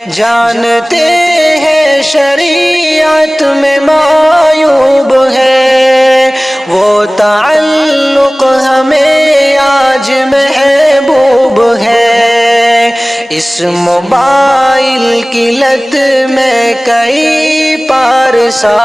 जानते हैं शरीयत में मायूब है। वो ताल्लुक हमें आज महबूब है। इस मोबाइल की लत में कई पारसा।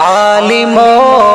आलिमो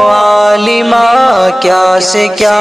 आलिमा, क्या से क्या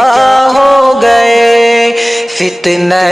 हो गए? फितने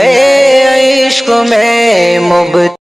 इश्क में मुब